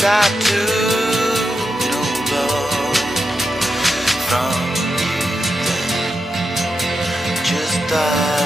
I do from you then just die